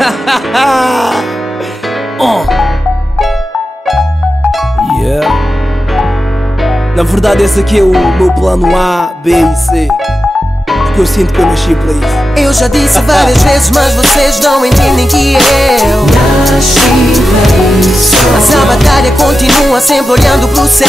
oh. Yeah. Na verdade, esse aqui é o meu plano A, B e C. Porque eu sinto que eu nasci para isso. Eu já disse várias vezes, mas vocês não entendem que eu nasci para isso. Mas a batalha continua sempre olhando pro céu.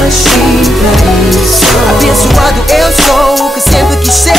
Nasci para isso. Abençoado eu sou o que sempre quis ser.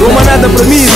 Não há nada para mim, E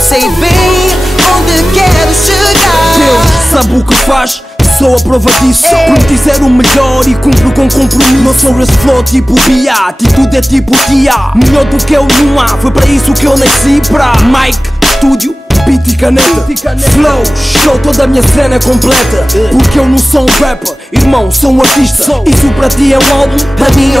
sei bem onde quero chegar. Deus sabe o que faz. Sou a prova disso. Prometi ser o melhor e cumpro com compromisso. Não sou esse flow tipo Bia Atitude é tipo tia Melhor do que eu não há. Foi para isso que eu nasci. Pra Mike, estúdio Beat e caneta. Flow, show, toda a minha cena é completa. Porque eu não sou um rapper Irmão, sou um artista. Isso para ti é um álbum Para mim é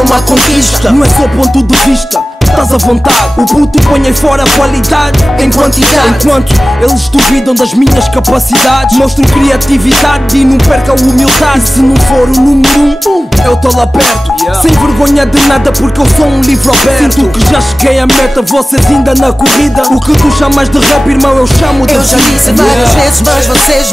uma conquista. Não é só ponto de vista Estás à vontade, o puto põe aí fora a qualidade em quantidade. Enquanto eles duvidam das minhas capacidades, mostro criatividade e não perca a humildade. E se não for o número um, eu tô lá perto, sem vergonha de nada, porque eu sou um livro aberto. Sinto que já cheguei à meta, vocês ainda na corrida. O que tu chamas de rap, irmão, eu chamo de Eu já disse várias vezes, mas vocês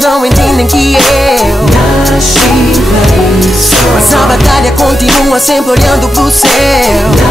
não entendem que eu nasci para isso. Mas a batalha continua sempre olhando pro céu.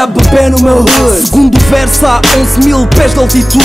A beber no meu hood Segundo verso a 11 mil pés de altitude.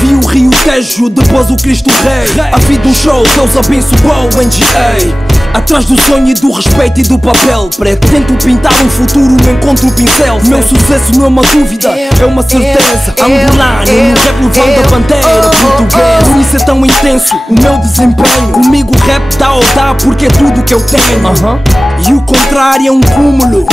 Vi o rio Tejo, depois o Cristo Rei. A vida um show, Deus abençoou o NGA Atrás do sonho e do respeito e do papel. Preto, tento pintar um futuro, encontro o pincel. Meu sucesso não é uma dúvida, é uma certeza. Angolano, no rap levando a bandeira portuguesa. Por isso é tão intenso o meu desempenho. Comigo o rap dá ou dá porque é tudo que eu tenho. E o contrário é um cúmulo.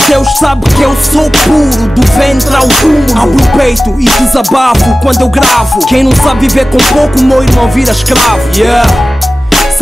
Deus sabe que eu sou puro Do ventre ao túmulo. Abro o peito e desabafo quando eu gravo. Quem não sabe viver com pouco, meu irmão vira escravo. Yeah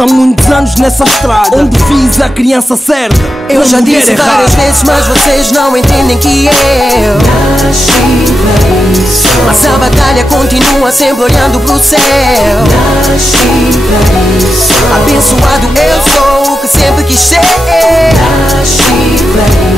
são muitos anos nessa estrada Onde fiz a criança certa Eu já disse errada. várias vezes, mas vocês não entendem que eu nasci isso. Mas a batalha continua sempre olhando pro céu. Nasci isso. Abençoado eu sou o que sempre quis ser. Nasci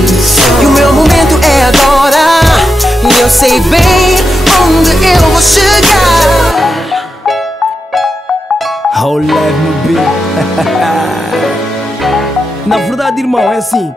isso. E o meu momento é agora. E eu sei bem onde eu vou chegar. Whole life no beat. Na verdade, irmão, é assim.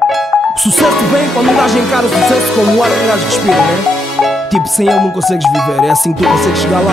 O sucesso vem quando um gajo encara o sucesso como o ar que um gajo respira, né? Tipo, sem ele não consegues viver. É assim que tu consegues chegar lá.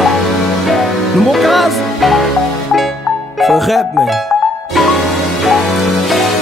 No meu caso, foi rap, man.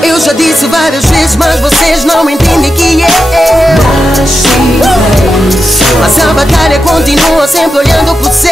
Eu já disse várias vezes, mas vocês não entendem que isso. Mas a batalha continua sempre olhando pro céu.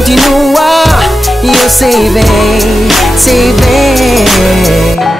Continua. E eu sei bem, sei bem.